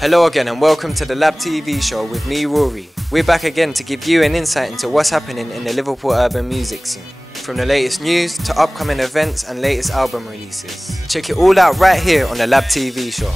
Hello again and welcome to the Lab TV show with me, Rorry. We're back again to give you an insight into what's happening in the Liverpool urban music scene. From the latest news to upcoming events and latest album releases. Check it all out right here on the Lab TV show.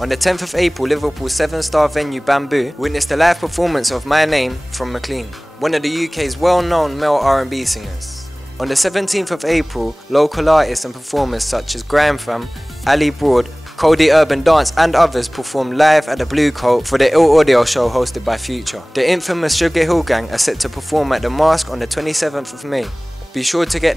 On the 10th of April, Liverpool's seven-star venue Bamboo witnessed a live performance of My Name from McLean, one of the UK's well-known male R&B singers. On the 17th of April, local artists and performers such as Graham Fam, Ali Broad, Cody Urban Dance and others performed live at the Blue Coat for the Ill Audio show hosted by Future. The infamous Sugar Hill Gang are set to perform at the Masque on the 27th of May. Be sure to get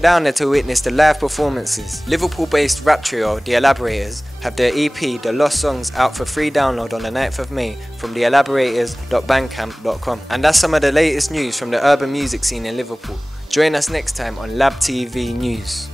down there to witness the live performances. Liverpool-based rap trio, The E-Laborators, have their EP, The Lost Songs, out for free download on the 9th of May from theelaborators.bandcamp.com. And that's some of the latest news from the urban music scene in Liverpool. Join us next time on Lab TV News.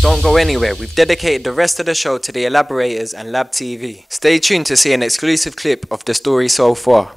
Don't go anywhere, we've dedicated the rest of the show to the E-Laborators and Lab TV. Stay tuned to see an exclusive clip of the story so far.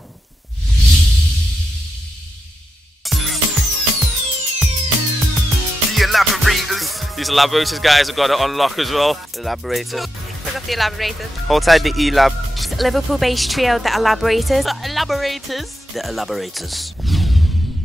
The E-Laborators. These E-Laborators guys have got it on lock as well. E-Laborators. We got the E-Laborators. Hold tight the E-Lab. Liverpool based trio, the E-Laborators. E-Laborators. The E-Laborators.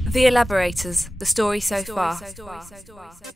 The E-Laborators, the story so far.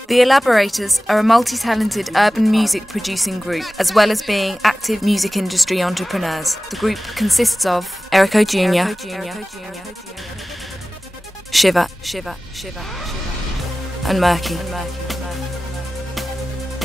The E-Laborators are a multi talented urban music producing group, as well as being active music industry entrepreneurs. The group consists of Erico Jr., Shiva, Shiva, Shiva, Shiva, and Murky. The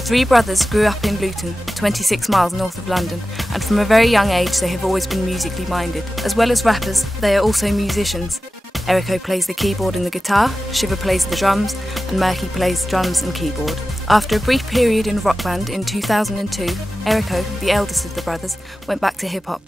three brothers grew up in Luton, 26 miles north of London, and from a very young age they have always been musically minded. As well as rappers, they are also musicians. Erico plays the keyboard and the guitar, Shiva plays the drums, and Murky plays drums and keyboard. After a brief period in rock band in 2002, Erico, the eldest of the brothers, went back to hip hop.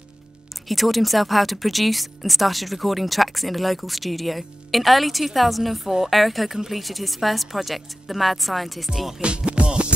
He taught himself how to produce and started recording tracks in a local studio. In early 2004, Erico completed his first project, the Mad Scientist EP.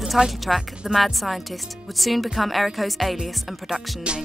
The title track, The Mad Scientist, would soon become Erico's alias and production name.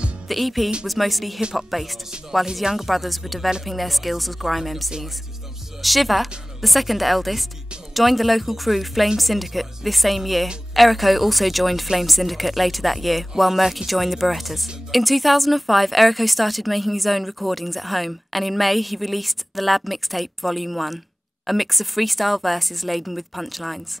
The EP was mostly hip hop based, while his younger brothers were developing their skills as grime MCs. Shiva, the second eldest, joined the local crew Flame Syndicate this same year. Erico also joined Flame Syndicate later that year, while Murky joined the Berettas. In 2005, Erico started making his own recordings at home, and in May he released the Lab Mixtape Volume 1, a mix of freestyle verses laden with punchlines.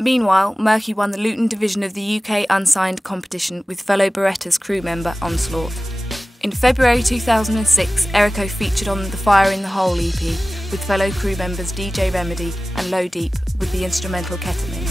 Meanwhile, Murky won the Luton division of the UK unsigned competition with fellow Berettas crew member Onslaught. In February 2006, Erico featured on the Fire in the Hole EP with fellow crew members DJ Remedy and Low Deep with the instrumental Ketamine.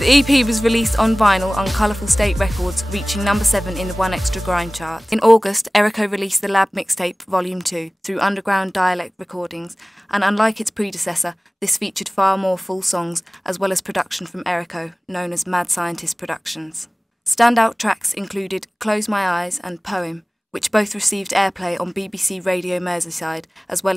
The EP was released on vinyl on Colourful State Records, reaching number 7 in the 1Xtra Grind chart. In August, Erico released the Lab Mixtape Volume 2 through Underground Dialect Recordings, and unlike its predecessor, this featured far more full songs as well as production from Erico, known as Mad Scientist Productions. Standout tracks included Close My Eyes and Poem, which both received airplay on BBC Radio Merseyside, as well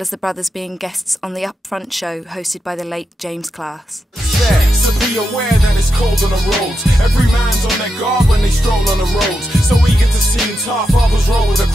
as the brothers being guests on the Upfront show hosted by the late James Class. So be aware that it's cold on the roads. Every man's on their guard when they stroll on the roads. So to seem tough, others roll with a.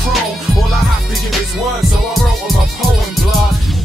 All I have to give is words, so I wrote on my poem blood.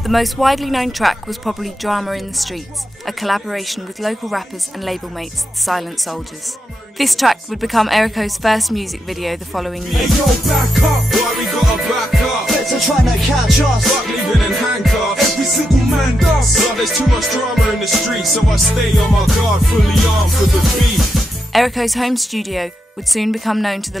The most widely known track was probably Drama in the Streets, a collaboration with local rappers and label mates, the Silent Soldiers. This track would become Erico's first music video the following year. Hey yo, back up, why we gotta back up? Feds are trying to catch us. Fuck leaving in handcuffs. Every single man does. But there's too much drama in the street, so I stay on my guard, fully armed for the beat. Erico's home studio would soon become known to the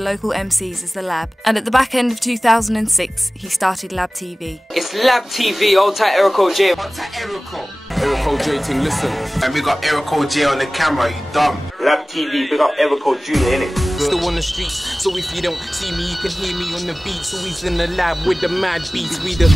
local MCs as the Lab, and at the back end of 2006, he started Lab TV. It's Lab TV, old tight Erico J. What's that Erico? Erico J thing, listen. And we got Erico J on the camera, you dumb. Lab TV, big up Erico Jr. innit? Still on the streets, so if you don't see me, you can hear me on the beat. So he's in the lab with the mad beats. We the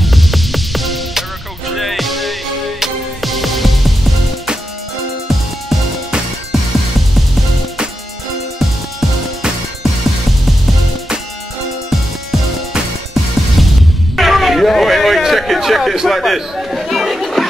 Wait, wait, check it, check it. It's like this.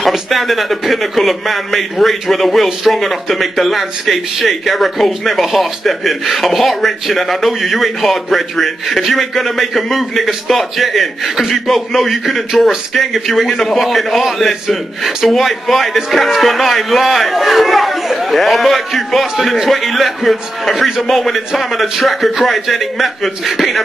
I'm standing at the pinnacle of man-made rage with a will strong enough to make the landscape shake. Eric Erico's never half-stepping. I'm heart-wrenching and I know you, you ain't hard brethren. If you ain't gonna make a move, nigga, start jetting. Cause we both know you couldn't draw a skeng if you ain't in a fucking art lesson. So why fight? This cat's got nine live. I'll murk you faster than 20 leopards and freeze a moment in time on a track of cryogenic methods. Paint a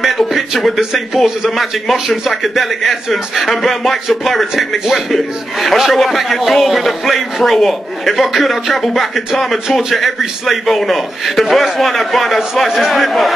mental picture with the same force as a magic mushroom, psychedelic essence, and burn mics with pyrotechnic weapons. I'll show up at your door with a flamethrower. If I could, I'd travel back in time and torture every slave owner. The first one I'd find I'd slice his liver.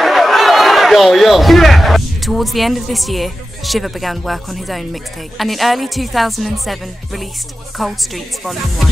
Yo, yo. Towards the end of this year, Shiver began work on his own mixtape, and in early 2007 released Cold Streets Volume 1.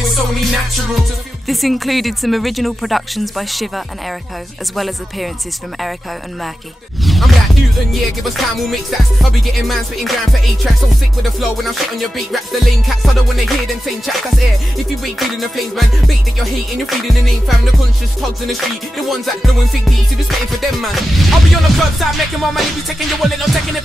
Let me go, I got the flow to control physics for them all, it's only natural to feel This included some original productions by Shiver and Erico, as well as appearances from Erico and Murky. I'm like Newton, yeah, give us time, we'll mix that. I'll be getting man spitting grand for eight tracks. So sick with the flow when I'm shit on your beat. Raps the lane cats, I don't wanna hear them same chats, that's air. If you ain't feeling the flames, man, beat that you're hating, you're feeding the name, fam. The conscious togs in the street, the ones that no one think deep, so be spitting for them, man. I'll be on the club side, making my money, be taking your wallet, not taking it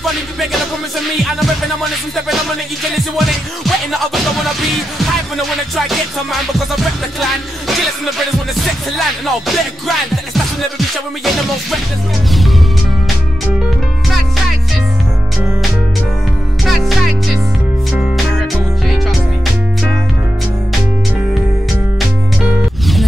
funny, be begging a promise of me. And I'm ripping, I'm honest, I'm stepping, I'm on it, you jealous, you want it. Wetting the others, I wanna be. Hyping, I wanna try get to man, because I rep the clan. Jealous and the brothers wanna set to land, and I'll bet grand. That the stats will never be showing me, ain't the most reckless. Mad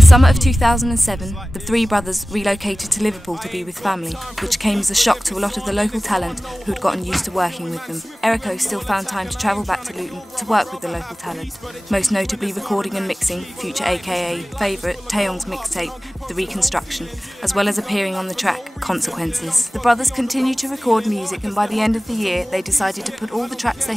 summer of 2007, the three brothers relocated to Liverpool to be with family, which came as a shock to a lot of the local talent who had gotten used to working with them. Erico still found time to travel back to Luton to work with the local talent, most notably recording and mixing Future aka favourite Taeyong's mixtape, The Reconstruction, as well as appearing on the track Consequences. The brothers continued to record music and by the end of the year they decided to put all the tracks they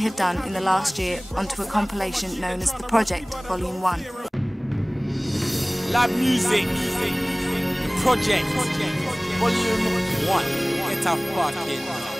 had done in the last year onto a compilation known as The Project Volume 1. Live music. The project. Volume 1. Get a fucking.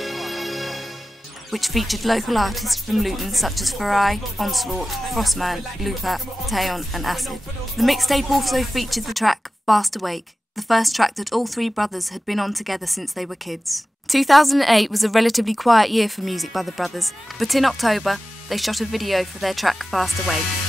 which featured local artists from Luton such as Farai, Onslaught, Frostman, Luca, Taeon, and Acid. The mixtape also featured the track Fast Awake, the first track that all three brothers had been on together since they were kids. 2008 was a relatively quiet year for music by the brothers, but in October they shot a video for their track Fast Awake.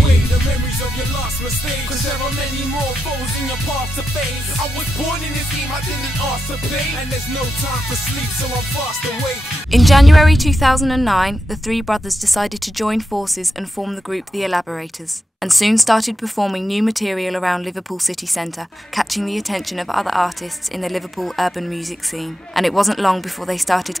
The memories of your last mistake. Cause there are many more foes in your path to face. I was born in this game, I didn't ask to play. And there's no time for sleep, so I'm fast awake. In January 2009, the three brothers decided to join forces and form the group The E-Laborators, and soon started performing new material around Liverpool city centre, catching the attention of other artists in the Liverpool urban music scene. And it wasn't long before they started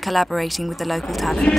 collaborating with the local talent.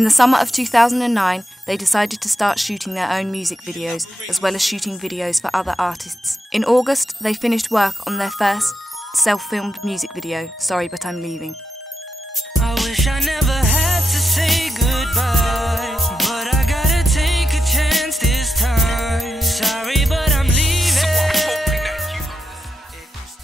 In the summer of 2009, they decided to start shooting their own music videos, as well as shooting videos for other artists. In August, they finished work on their first self filmed music video, Sorry But I'm Leaving. I wish I never had to say goodbye, but I gotta take a chance this time. Sorry, but I'm leaving.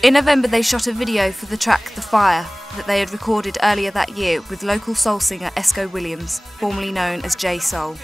In November, they shot a video for the track The Fire that they had recorded earlier that year with local soul singer Esco Williams, formerly known as JSoul.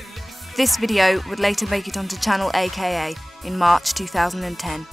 This video would later make it onto Channel AKA in March 2010.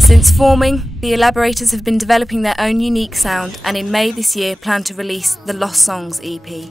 Since forming, the E-Laborators have been developing their own unique sound and in May this year plan to release the Lost Songs EP.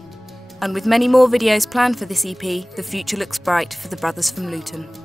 And with many more videos planned for this EP, the future looks bright for the brothers from Luton.